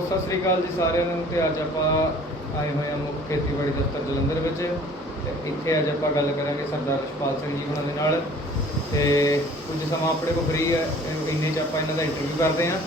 ਸਤਿ ਸ੍ਰੀ ਅਕਾਲ ਜੀ ਸਾਰਿਆਂ ਨੂੰ ਤੇ ਅੱਜ ਆਪਾਂ ਆਏ ਹੋਏ ਹਾਂ ਮੁੱਖ ਖੇਤੀਬਾੜੀ ਦਫ਼ਤਰ ਜਲੰਧਰ ਵਿੱਚ ਤੇ ਇੱਥੇ ਅੱਜ ਆਪਾਂ ਗੱਲ ਕਰਾਂਗੇ ਸਰਦਾਰ ਰਸ਼ਪਾਲ ਸਿੰਘ ਜੀ ਉਹਨਾਂ ਦੇ ਨਾਲ ਤੇ ਕੁਝ ਸਮਾਂ ਆਪਣੇ ਕੋਲ ਫ੍ਰੀ ਹੈ ਇੰਨੇ ਚ ਆਪਾਂ ਇਹਨਾਂ ਦਾ ਇੰਟਰਵਿਊ ਕਰਦੇ ਹਾਂ।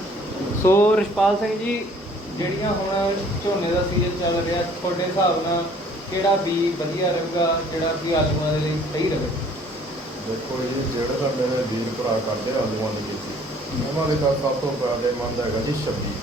ਸੋ ਰਸ਼ਪਾਲ ਸਿੰਘ ਜੀ, ਜਿਹੜੀਆਂ ਹੁਣ ਝੋਨੇ ਦਾ ਸੀਜ਼ਨ ਚੱਲ ਰਿਹਾ, ਤੁਹਾਡੇ ਹਿਸਾਬ ਨਾਲ ਕਿਹੜਾ ਬੀ ਵਧੀਆ ਰਹੂਗਾ, ਜਿਹੜਾ ਕਿ ਆਲੂਆਂ ਦੇ ਲਈ ਸਹੀ ਰਹੇ? ਦੇਖੋ ਜੀ, ਜਿਹੜੇ ਸਾਡੇ ਵੀਰ ਭਰਾ ਕਰਦੇ ਆਲੂਆਂ ਦੀ ਖੇਤੀ, ਉਹਨਾਂ ਦੇ ਤਾਂ ਸਭ ਤੋਂ ਫਾਇਦੇਮੰਦ ਹੈਗਾ ਜੀ 26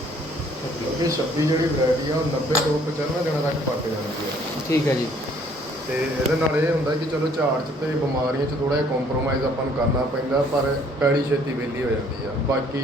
ਕਿਉਂਕਿ 26 ਜਿਹੜੀ ਵੈਰਾਈਟੀ ਆ ਉਹ 90 ਤੋਂ 95 ਦਿਨਾਂ ਤੱਕ ਪੱਕ ਜਾਂਦੀ ਹੈ ਠੀਕ ਹੈ ਜੀ। ਤੇ ਇਹਦੇ ਨਾਲ ਇਹ ਹੁੰਦਾ ਕਿ ਚਲੋ ਝਾੜ ਚ ਤੇ ਬਿਮਾਰੀਆਂ ਚ ਥੋੜਾ ਜਿਹਾ ਕੰਪਰੋਮਾਈਜ਼ ਆਪਾਂ ਨੂੰ ਕਰਨਾ ਪੈਂਦਾ ਪਰ ਪੈੜੀ ਛੇਤੀ ਵਿਹਲੀ ਹੋ ਜਾਂਦੀ ਆ। ਬਾਕੀ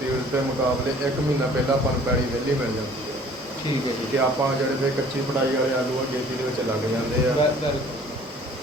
ਸੀਡ ਦੇ ਮੁਕਾਬਲੇ 1 ਮਹੀਨਾ ਪਹਿਲਾਂ ਆਪਾਂ ਨੂੰ ਪੈੜੀ ਵਿਹਲੀ ਮਿਲ ਜਾਂਦੀ ਹੈ ਠੀਕ ਹੈ ਜੀ। ਕਿ ਆਪਾਂ ਜਿਹੜੇ ਤੇ ਕੱਚੀ ਪੜਾਈ ਵਾਲੇ ਆਲੂ ਆ ਖੇਤੀ ਦੇ ਵਿੱਚ ਲੱਗ ਜਾਂਦੇ ਆ।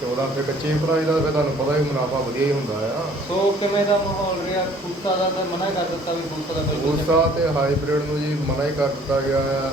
ਵੈ- ਵੈ- ਤੇ ਉਹਦਾ ਫਿਰ ਕੱਚੀ ਪੜਾਈ ਦਾ ਫਿਰ ਤੁਹਾਨੂੰ ਪਤਾ ਹੀ ਮੁਨਾਫਾ ਵਧੀਆ ਹੀ ਹੁੰਦਾ ਆ। ਸੋ ਕਿਵੇਂ ਦਾ ਮਾਹੌਲ ਰਿਹਾ? ਫੂਸਾ ਦਾ ਤਾਂ ਮਨਾ ਕਰ ਦਿੱਤਾ ਵੀ ਫੂਸਾ ਦਾ ਬਿਲਕੁਲ ਉਸਾ ਤੇ ਹਾਈਬ੍ਰਿਡ ਨੂੰ ਜੀ ਮਨਾ ਹੀ ਕਰ ਦਿੱਤਾ ਗਿਆ ਆ।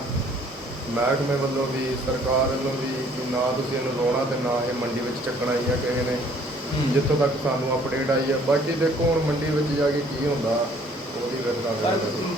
ਮਹਿਕਮੇ ਵੱਲੋਂ ਵੀ ਸਰਕਾਰ ਵੱਲੋਂ ਵੀ ਕਿ ਨਾ ਤੁਸੀਂ ਇਹਨੂੰ ਰੋਣਾ ਤੇ ਨਾ ਇਹ ਮੰਡੀ ਵਿੱਚ ਚੱਕਣਾ ਹੀ ਆ ਕਿਸੇ ਨੇ। ਹੂੰ। ਜਿੱਥੋਂ ਤੱਕ ਸਾਨੂੰ ਅਪਡੇਟ ਆਈ ਆ। ਬਾਕੀ ਦੇਖੋ ਹੁਣ ਮੰਡੀ ਵਿੱਚ ਜਾ ਕੇ ਕੀ ਹੁੰਦਾ ਉਹਦੀ ਫਿਰ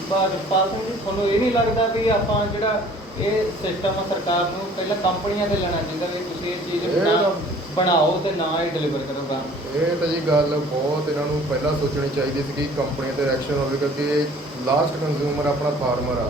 ਪਰ ਪਾਲ ਸਿੰਘ ਜੀ ਤੁਹਾਨੂੰ ਇਹ ਨਹੀਂ ਲੱਗਦਾ ਵੀ ਆਪਾਂ ਜਿਹੜਾ ਇਹ ਸਿਸਟਮ ਸਰਕਾਰ ਨੂੰ ਪਹਿਲਾਂ ਕੰਪਨੀਆਂ ਤੇ ਲੈਣਾ ਚਾਹੀਦਾ ਵੀ ਤੁਸੀਂ ਇਹ ਚੀਜ਼ ਇਹ ਬਣਾ- ਤਾਂ- ਬਣਾਓ ਤੇ ਨਾ ਹੀ ਡਿਲੀਵਰ ਕਰੋਗਾ ਇਹ ਤਾਂ ਜੀ ਗੱਲ ਬਹੁਤ ਇਹਨਾਂ ਨੂੰ ਪਹਿਲਾਂ ਸੋਚਣੀ ਚਾਹੀਦੀ ਸੀ ਕਿ ਕੰਪਨੀਆਂ ਤੇ ਐਕਸ਼ਨ ਹੋਵੇ ਕਿਉਂਕਿ ਲਾਸਟ ਕੰਜ਼ਿਊਮਰ ਆਪਣਾ ਫਾਰਮਰ ਆ।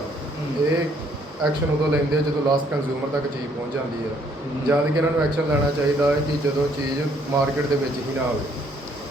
ਇਹ ਐਕਸ਼ਨ ਉਦੋਂ ਲੈਂਦੇ ਆ ਜਦੋਂ ਲਾਸਟ ਕੰਜ਼ਿਊਮਰ ਤੱਕ ਚੀਜ਼ ਪਹੁੰਚ ਜਾਂਦੀ ਆ ਹੂੰ। ਜਦ ਕਿ ਇਹਨਾਂ ਨੂੰ ਐਕਸ਼ਨ ਲੈਣਾ ਚਾਹੀਦਾ ਹੈ ਕਿ ਜਦੋਂ ਚੀਜ਼ ਮਾਰਕੀਟ ਦੇ ਵਿੱਚ ਹੀ ਨਾ ਆਵੇ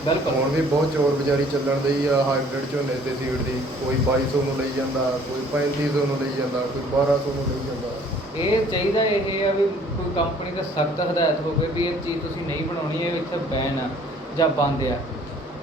ਬਿਲਕੁਲ। ਹੁਣ ਵੀ ਬਹੁਤ ਚੋਰ ਬਜ਼ਾਰੀ ਚੱਲਣ ਦੀ ਆ ਹਾਈਬ੍ਰਿਡ ਝੋਨੇ ਤੇ ਸੀਡ ਦੀ। ਕੋਈ 2200 ਨੂੰ ਲਈ ਜਾਂਦਾ ਕੋਈ 3500 ਨੂੰ ਲਈ ਜਾਂਦਾ ਕੋਈ 1200 ਨੂੰ ਲਈ ਜਾਂਦਾ। ਇਹ ਚਾਹੀਦਾ ਇਹ ਆ ਵੀ ਕੋਈ ਕੰਪਨੀ ਦਾ ਸਖਤ ਹਦਾਇਤ ਹੋਵੇ ਵੀ ਇਹ ਚੀਜ਼ ਤੁਸੀਂ ਨਹੀਂ ਬਣਾਉਣੀ ਇਹ ਇੱਥੇ ਬੈਨ ਆ ਜਾਂ ਬੰਦ ਆ।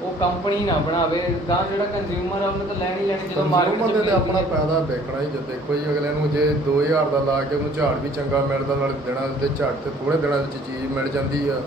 ਉਹ ਕੰਪਨੀ ਨਾ ਬਣਾਵੇ ਤਾਂ ਜਿਹੜਾ ਕੰਜ਼ਿਊਮਰ ਆ ਉਹਨੇ ਤਾਂ ਲੈਣੀ ਲੈਣੀ ਜਦੋਂ ਮਾਰਕੀਟ ਤੇ ਆਪਣਾ ਫਾਇਦਾ ਵੇਖਣਾ ਹੀ ਜੇ ਦੇਖੋ ਜੀ ਅਗਲੇ ਨੂੰ ਜੇ 2000 ਦਾ ਲਾ ਕੇ ਉਹਨੂੰ ਝਾੜ ਵੀ ਚੰਗਾ ਮਿਲਦਾ ਨਾਲ ਦਿਨਾਂ ਦੇ ਝਾੜ ਤੇ ਥੋੜੇ ਦਿਨਾਂ ਵਿੱਚ ਚੀਜ਼ ਮਿਲ ਜਾਂਦੀ ਆ।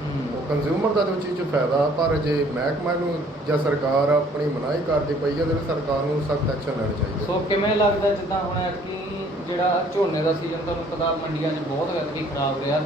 ਉਹ ਕੰਜ਼ਿਊਮਰ ਦਾ ਤੇ ਉਹ ਚੀਜ਼ 'ਚ ਫਾਇਦਾ ਪਰ ਜੇ ਮਹਿਕਮਾ ਨੂੰ ਜਾਂ ਸਰਕਾਰ ਆਪਣੀ ਮਨਾਹੀ ਕਰਦੀ ਪਈ ਹੈ ਤੇ ਸਰਕਾਰ ਨੂੰ ਸਖਤ ਐਕਸ਼ਨ ਲੈਣਾ ਚਾਹੀਦਾ ਸੋ ਕਿਵੇਂ ਲੱਗਦਾ ਜਿੱਦਾਂ ਹੁਣ ਐਤਕੀ ਜਿਹੜਾ ਝੋਨੇ ਦਾ ਸੀਜ਼ਨ ਤੁਹਾਨੂੰ ਪਤਾ ਮੰਡੀਆਂ 'ਚ ਬਹੁਤ ਐਤਕੀ ਖਰਾਬ ਰਿਹਾ।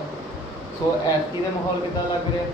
ਸੋ ਐਤਕੀ ਦਾ ਮਾਹੌਲ ਕਿੱਦਾਂ ਲੱਗ ਰਿਹਾ?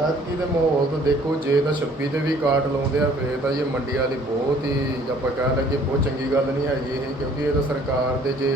ਐਤਕੀ ਦੇ ਮਾਹੌਲ ਤੋਂ ਦੇਖੋ ਜੇ ਤਾਂ 26 ਤੇ ਵੀ ਕਾਟ ਲਾਉਂਦੇ ਆ ਫੇਰ ਤਾਂ ਇਹ ਮੰਡੀ ਵਾਲੀ ਬਹੁਤ ਹੀ ਆਪਾਂ ਕਹਿ ਲਈਏ ਬਹੁਤ ਚੰਗੀ ਗੱਲ ਨਹੀਂ ਹੈਗੀ ਇਹ ਕਿਉਂਕਿ ਇਹ ਤਾਂ ਸਰਕਾਰ ਦੇ ਜੇ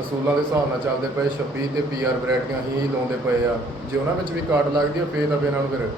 ਅਸੂਲਾਂ ਦੇ ਹਿਸਾਬ ਨਾਲ ਚੱਲਦੇ ਪਏ 26 ਤੇ ਪੀਆਰ ਵੈਰਾਈਟੀਆਂ ਹੀ ਲਾਉਂਦੇ ਪਏ ਆ। ਜੇ ਉਹਨਾਂ ਵਿੱਚ ਵੀ ਕਾਟ ਲੱਗਦੀ ਆ ਫੇਰ ਤਾਂ ਫੇਰ ਇਹਨਾਂ ਨੂੰ ਫਿਰ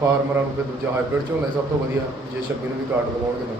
ਫਾਰਮਰਾਂ ਨੂੰ ਫਿਰ ਦੂਜਾ ਹਾਈਬ੍ਰਿਡ ਝੋਨਾ ਹੀ ਸਭ ਤੋਂ ਵਧੀਆ ਜੇ 26 ਨੂੰ ਵੀ ਕਾਟ ਲਗਾਉਣਗੇ ਤਾਂ।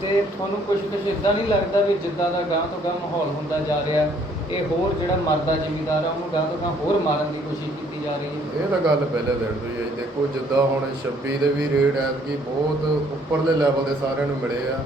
ਤੇ ਤੁਹਾਨੂੰ ਕੁਝ ਕੁਝ ਇਦਾਂ ਨਹੀਂ ਲੱਗਦਾ ਵੀ ਜਿੱਦਾਂ ਦਾ ਗਾਂ ਤੋਂ ਗਾਂ ਮਾਹੌਲ ਹੁੰਦਾ ਜਾ ਰਿਹਾ ਇਹ ਹੋਰ ਜਿਹੜਾ ਮਰਦਾ ਜ਼ਿਮੀਦਾਰ ਆ ਉਹਨੂੰ ਗਾਂ ਤੋਂ ਗਾਂ ਹੋਰ ਮਾਰਨ ਦੀ ਕੋਸ਼ਿਸ਼ ਕੀਤੀ ਜਾ ਰਹੀ ਹੈ? ਇਹ ਤਾਂ ਗੱਲ ਪਹਿਲੇ ਦਿਨ ਤੋਂ ਹੀ ਹੈ। ਦੇਖੋ ਜਿੱਦਾਂ ਹੁਣ 26 ਦੇ ਵੀ ਰੇਟ ਐਤਕੀ ਬਹੁਤ ਉੱਪਰਲੇ ਲੈਵਲ ਦੇ ਸਾਰਿਆਂ ਨੂੰ ਮਿਲੇ ਆ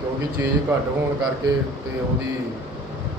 ਕਿਉਂਕਿ ਚੀਜ਼ ਘੱਟ ਹੋਣ ਕਰਕੇ ਤੇ ਉਹਦੀ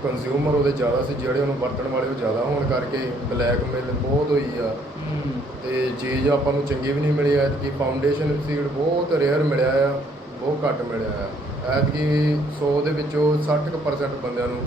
ਕੰਜ਼ਿਊਮਰ ਉਹਦੇ ਜ਼ਿਆਦਾ ਸੀ ਜਿਹੜੇ ਉਹਨੂੰ ਵਰਤਣ ਵਾਲੇ ਉਹ ਜ਼ਿਆਦਾ ਹੋਣ ਕਰਕੇ ਬਲੈਕ ਮੇਲ ਬਹੁਤ ਹੋਈ ਆ। ਤੇ ਚੀਜ਼ ਆਪਾਂ ਨੂੰ ਚੰਗੀ ਵੀ ਨਹੀਂ ਮਿਲੀ ਐਤਕੀ ਫਾਊਂਡੇਸ਼ਨ ਸੀਡ ਬਹੁਤ ਰੇਅਰ ਮਿਲਿਆ ਆ ਬਹੁਤ ਘੱਟ ਮਿਲਿਆ ਆ। ਐਤਕੀ 100 ਦੇ ਵਿੱਚੋਂ 60% ਬੰਦਿਆਂ ਨੂੰ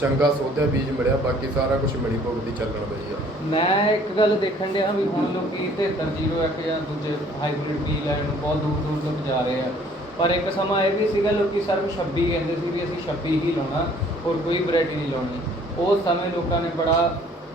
ਚੰਗਾ ਸੋਧਿਆ ਬੀਜ ਮਿਲਿਆ ਬਾਕੀ ਸਾਰਾ ਕੁਝ ਮਿਲੀ ਭੁਗਤੀ ਚੱਲਣ ਪਈ ਆ। ਮੈਂ ਇੱਕ ਗੱਲ ਦੇਖਣ ਡਿਆ ਵੀ ਹੁਣ ਲੋਕੀ 7301 ਜਾਂ ਦੂਜੇ ਹਾਈਬ੍ਰਿਡ ਬੀ ਲੈਣ ਨੂੰ ਬਹੁਤ ਦੂਰ ਦੂਰ ਤੱਕ ਜਾ ਰਹੇ ਆ। ਪਰ ਇੱਕ ਸਮਾਂ ਇਹ ਵੀ ਸੀਗਾ, ਲੋਕੀ ਸਿਰਫ 26 ਕਹਿੰਦੇ ਸੀ ਵੀ ਅਸੀਂ 26 ਹੀ ਲਾਉਣਾ, ਹੋਰ ਕੋਈ ਵੈਰਾਈਟੀ ਨਹੀਂ ਲਾਉਣੀ। ਉਸ ਸਮੇਂ ਲੋਕਾਂ ਨੇ ਬੜਾ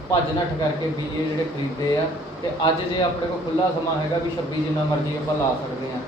ਭੱਜ ਨੱਠ ਕਰਕੇ ਬੀਜੇ ਜਿਹੜੇ ਖਰੀਦੇ ਆ, ਤੇ ਅੱਜ ਜੇ ਆਪਣੇ ਕੋਲ ਖੁੱਲਾ ਸਮਾਂ ਹੈਗਾ ਵੀ 26 ਜਿੰਨਾ ਮਰਜ਼ੀ ਆਪਾਂ ਲਾ ਸਕਦੇ ਆ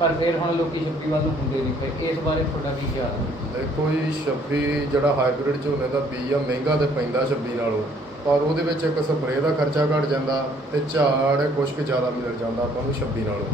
ਪਰ ਫਿਰ ਹੁਣ ਲੋਕੀ 26 ਵੱਲ ਨੂੰ ਹੁੰਦੇ ਨਹੀਂ ਪਏ। ਇਸ ਬਾਰੇ ਤੁਹਾਡਾ ਕੀ ਖਿਆਲ ਹੈ? ਦੇਖੋ ਜੀ 26 ਜਿਹੜਾ ਹਾਈਬ੍ਰਿਡ ਝੋਨੇ ਦਾ ਬੀਜ ਆ, ਮਹਿੰਗਾ ਤੇ ਪੈਂਦਾ 26 ਨਾਲੋਂ। ਪਰ ਉਹਦੇ ਵਿੱਚ ਇੱਕ ਸਪਰੇਅ ਦਾ ਖਰਚਾ ਘਟ ਜਾਂਦਾ ਤੇ ਝਾੜ ਕੁਛ ਕੁ ਜ਼ਿਆਦਾ ਮਿਲ ਜਾਂਦਾ ਆਪਾਂ ਨੂੰ 26 ਨਾਲੋਂ।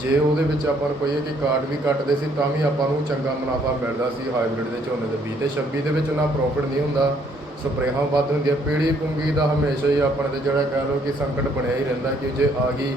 ਜੇ ਉਹਦੇ ਵਿੱਚ ਆਪਾਂ ਨੂੰ ਕਹੀਏ ਕਿ ਕਾਟ ਵੀ ਕੱਟਦੇ ਸੀ, ਤਾਂ ਵੀ ਆਪਾਂ ਨੂੰ ਚੰਗਾ ਮੁਨਾਫਾ ਮਿਲਦਾ ਸੀ ਹਾਈਬ੍ਰਿਡ ਦੇ ਝੋਨੇ ਦੇ ਬੀਜ ਤੇ। 26 ਦੇ ਵਿੱਚ ਉਹਨਾਂ ਪ੍ਰੋਫਿਟ ਨਹੀਂ ਹੁੰਦਾ, ਸਪਰੇਹਾਂ ਵੱਧ ਹੁੰਦੀਆਂ। ਪੀੜੀ ਪੁੰਗੀ ਦਾ ਹਮੇਸ਼ਾ ਹੀ ਆਪਣੇ ਤੇ ਜਿਹੜਾ ਕਹਿ ਲਓ ਕਿ ਸੰਕਟ ਬਣਿਆ ਹੀ ਰਹਿੰਦਾ ਕਿ ਜੇ ਆ ਗਈ,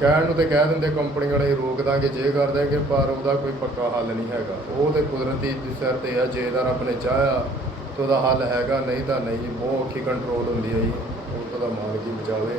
ਕਹਿਣ ਨੂੰ ਤੇ ਕਹਿ ਦਿੰਦੇ ਕੰਪਨੀ ਵਾਲੇ ਰੋਕ ਦਾਂਗੇ, ਜੇ ਕਰ ਦਾਂਗੇ ਪਰ ਉਹਦਾ ਕੋਈ ਪੱਕਾ ਹੱਲ ਨਹੀਂ ਹੈਗਾ। ਉਹ ਤੇ ਕੁਦਰਤੀ ਸਿਰ ਤੇ ਆ, ਜੇ ਤਾਂ ਰੱਬ ਨੇ ਚਾਹਿਆ ਤਾਂ ਉਹਦਾ ਹੱਲ ਹੈਗਾ, ਨਹੀਂ ਤਾਂ ਨਹੀਂ, ਬਹੁਤ ਔਖੀ ਕੰਟਰੋਲ ਹੁੰਦੀ ਹੈ ਜੀ, ਉਹ ਤਾਂ ਮਾਲਕ ਹੀ ਬਚਾਵੇ।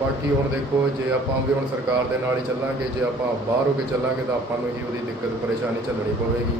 ਬਾਕੀ ਹੁਣ ਦੇਖੋ, ਜੇ ਆਪਾਂ ਵੀ ਹੁਣ ਸਰਕਾਰ ਦੇ ਨਾਲ ਹੀ ਚੱਲਾਂਗੇ, ਜੇ ਆਪਾਂ ਬਾਹਰ ਹੋ ਕੇ ਚੱਲਾਂਗੇ ਤਾਂ ਆਪਾਂ ਨੂੰ ਹੀ ਉਹਦੀ ਦਿੱਕਤ, ਪਰੇਸ਼ਾਨੀ ਝੱਲਣੀ ਪਵੇਗੀ।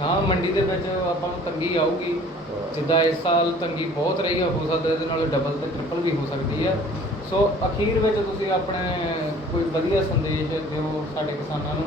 ਹਾਂ, ਮੰਡੀ ਦੇ ਵਿੱਚ ਆਪਾਂ ਨੂੰ ਤੰਗੀ ਆਊਗੀ। ਜਿੱਦਾਂ ਇਸ ਸਾਲ ਤੰਗੀ ਬਹੁਤ ਰਹੀ ਆ, ਹੋ ਸਕਦਾ ਇਹਦੇ ਨਾਲ ਡਬਲ ਤੇ ਟ੍ਰਿਪਲ ਵੀ ਹੋ ਸਕਦੀ ਹੈ ਸੋ ਅਖੀਰ ਵਿੱਚ ਤੁਸੀਂ ਆਪਣੇ ਕੋਈ ਵਧੀਆ ਸੰਦੇਸ਼ ਦਿਓ ਸਾਡੇ ਕਿਸਾਨਾਂ ਨੂੰ,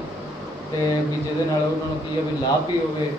ਤੇ ਵੀ ਜਿਹਦੇ ਨਾਲ ਉਹਨਾਂ ਨੂੰ ਕੀ ਹੈ ਵੀ ਲਾਭ ਵੀ ਹੋਵੇ,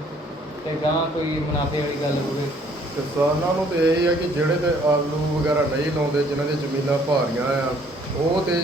ਤੇ ਗਾਂ ਕੋਈ ਮੁਨਾਫੇ ਵਾਲੀ ਗੱਲ ਹੋਵੇ। ਕਿਸਾਨਾਂ ਨੂੰ ਤੇ ਇਹ ਹੈ ਕਿ ਜਿਹੜੇ ਤੇ ਆਲੂ ਵਗੈਰਾ ਨਹੀਂ ਲਾਉਂਦੇ ਜਿਨ੍ਹਾਂ ਦੀ ਜ਼ਮੀਨਾਂ ਭਾਰੀਆਂ ਆ ਉਹ ਤੇ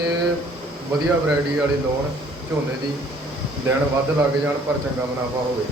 ਵਧੀਆ ਵੈਰਾਈਟੀ ਵਾਲੀ ਲਾਉਣ ਝੋਨੇ ਦੀ ਦਿਨ ਵੱਧ ਲੱਗ ਜਾਣ ਪਰ ਚੰਗਾ ਮੁਨਾਫਾ ਹੋਵੇ।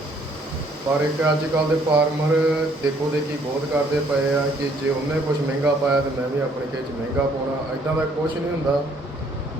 ਪਰ ਇੱਕ ਅੱਜ ਕੱਲ ਦੇ ਫਾਰਮਰ ਦੇਖੋ ਦੇਖੀ ਬਹੁਤ ਕਰਦੇ ਪਏ ਆ ਕਿ ਜੇ ਉਹਨੇ ਕੁਝ ਮਹਿੰਗਾ ਪਾਇਆ ਤੇ ਮੈਂ ਵੀ ਆਪਣੇ ਖੇਤ 'ਚ ਮਹਿੰਗਾ ਪਾਉਣਾ। ਐਦਾਂ ਦਾ ਕੁਝ ਨਹੀਂ ਹੁੰਦਾ।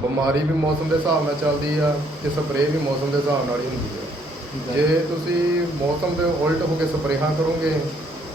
ਬਿਮਾਰੀ ਵੀ ਮੌਸਮ ਦੇ ਹਿਸਾਬ ਨਾਲ ਚੱਲਦੀ ਆ ਤੇ ਸਪਰੇਅ ਵੀ ਮੌਸਮ ਦੇ ਹਿਸਾਬ ਨਾਲ ਹੀ ਹੁੰਦੀ ਆ। ਜੇ ਤੁਸੀਂ ਮੌਸਮ ਦੇ ਉਲਟ ਹੋ ਕੇ ਸਪਰੇਹਾਂ ਕਰੋਗੇ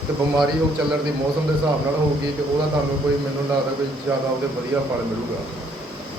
ਤੇ ਬਿਮਾਰੀ ਉਹ ਚੱਲਣ ਦੀ ਮੌਸਮ ਦੇ ਹਿਸਾਬ ਨਾਲ ਹੋਊਗੀ ਤੇ ਉਹਦਾ ਤੁਹਾਨੂੰ ਕੋਈ ਮੈਨੂੰ ਲੱਗਦਾ ਕੋਈ ਜ਼ਿਆਦਾ ਉਹਦੇ ਵਧੀਆ ਫਲ ਮਿਲੂਗਾ।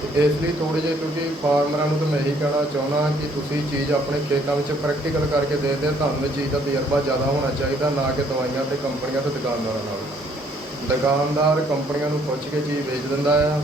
ਤੇ ਇਸ ਲਈ ਥੋੜੇ ਜਿਹੇ ਕਿਉਂਕਿ ਫਾਰਮਰਾਂ ਨੂੰ ਤਾਂ ਮੈਂ ਇਹੀ ਕਹਿਣਾ ਚਾਹੁੰਦਾ ਕਿ ਤੁਸੀਂ ਚੀਜ਼ ਆਪਣੇ ਖੇਤਾਂ ਵਿੱਚ ਪ੍ਰੈਕਟੀਕਲ ਕਰਕੇ ਦੇ ਤੁਹਾਨੂੰ ਇਹ ਚੀਜ਼ ਦਾ ਤਜਰਬਾ ਜ਼ਿਆਦਾ ਹੋਣਾ ਚਾਹੀਦਾ ਨਾ ਕਿ ਦਵਾਈਆਂ ਤੇ ਕੰਪਨੀਆਂ ਤੇ ਦੁਕਾਨਦਾਰਾਂ ਨਾਲ। ਦੁਕਾਨਦਾਰ ਕੰਪਨੀਆਂ ਨੂੰ ਪੁੱਛ ਕੇ ਚੀਜ਼ ਵੇਚ ਦਿੰਦਾ ਆ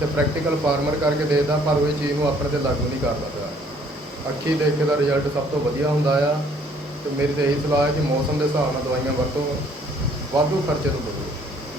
ਤੇ ਪ੍ਰੈਕਟੀਕਲ ਫਾਰਮਰ ਕਰਕੇ ਦੇਦਾ, ਪਰ ਉਹ ਇਹ ਚੀਜ਼ ਨੂੰ ਆਪਣੇ ਤੇ ਲਾਗੂ ਨਹੀਂ ਕਰਦਾ ਪਿਆ। ਅੱਖੀ ਦੇਖ ਕੇ ਦਾ ਰਿਜ਼ਲਟ ਸਭ ਤੋਂ ਵਧੀਆ ਹੁੰਦਾ ਆ। ਤੇ ਮੇਰੀ ਤਾਂ ਇਹੀ ਸਲਾਹ ਹੈ ਕਿ ਮੌਸਮ ਦੇ ਹਿਸਾਬ ਨਾਲ ਦਵਾਈਆਂ ਵਰਤੋ, ਵਾਧੂ ਖਰਚੇ ਤੋਂ ਬਚੋ,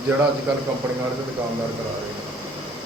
ਜਿਹੜਾ ਅੱਜ ਕੱਲ੍ਹ ਕੰਪਨੀਆਂ ਵਾਲੇ ਤੇ ਦੁਕਾਨਦਾਰ ਕਰਾ ਰਹੇ ਨੇ।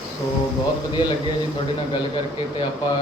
ਸੋ ਬਹੁਤ ਵਧੀਆ ਲੱਗਿਆ ਜੀ ਤੁਹਾਡੇ ਨਾਲ ਗੱਲ ਕਰਕੇ ਤੇ ਆਪਾਂ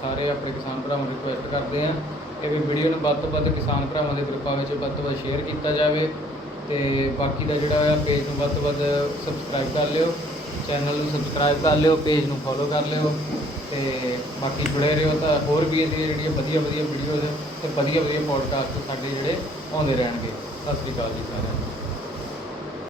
ਸਾਰੇ ਆਪਣੇ ਕਿਸਾਨ ਭਰਾਵਾਂ ਨੂੰ ਰਿਕੁਐਸਟ ਕਰਦੇ ਹਾਂ ਕਿ ਵੀ ਵੀਡੀਓ ਨੂੰ ਵੱਧ ਤੋਂ ਵੱਧ ਕਿਸਾਨ ਭਰਾਵਾਂ ਦੇ ਗਰੁੱਪਾਂ ਵਿੱਚ ਵੱਧ ਤੋਂ ਵੱਧ ਸ਼ੇਅਰ ਕੀਤਾ ਜਾਵੇ ਤੇ ਬਾਕੀ ਦਾ ਜਿਹੜਾ ਹੈ ਪੇਜ ਨੂੰ ਵੱਧ ਤੋਂ ਵੱਧ ਸਬਸਕ੍ਰਾਈਬ ਕਰ ਲਿਓ। ਚੈਨਲ ਨੂੰ ਸਬਸਕ੍ਰਾਈਬ ਕਰ ਲਿਓ ਪੇਜ ਨੂੰ ਫੋਲੋ ਕਰ ਲਿਓ ਤੇ ਬਾਕੀ ਜੁੜੇ ਰਹੋ ਤਾਂ ਹੋਰ ਵੀ ਇਹਦੀਆਂ ਜਿਹੜੀਆਂ ਵਧੀਆ ਵਧੀਆ ਵੀਡੀਓਜ਼ ਤੇ ਵਧੀਆ ਵਧੀਆ ਪੋਡਕਾਸਟ ਸਾਡੇ ਜਿਹੜੇ ਆਉਂਦੇ ਰਹਿਣਗੇ। ਸਤਿ ਸ੍ਰੀ ਅਕਾਲ ਜੀ ਸਾਰਿਆਂ ਨੂੰ।